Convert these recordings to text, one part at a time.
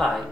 Hi,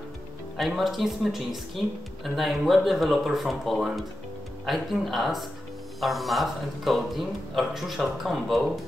I'm Marcin Smyczyński and I'm web developer from Poland. I've been asked, are math and coding a crucial combo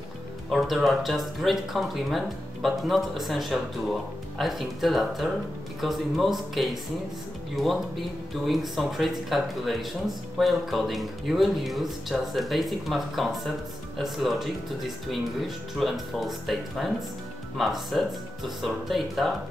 or they are just great complement but not essential duo? I think the latter, because in most cases you won't be doing some crazy calculations while coding. You will use just the basic math concepts as logic to distinguish true and false statements, math sets to sort data,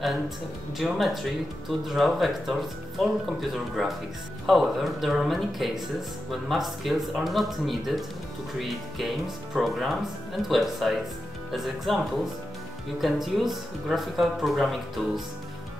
and geometry to draw vectors for computer graphics. However, there are many cases when math skills are not needed to create games, programs, and websites. As examples, you can use graphical programming tools.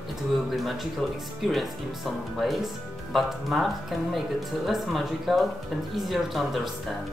It will be magical experience in some ways, but math can make it less magical and easier to understand.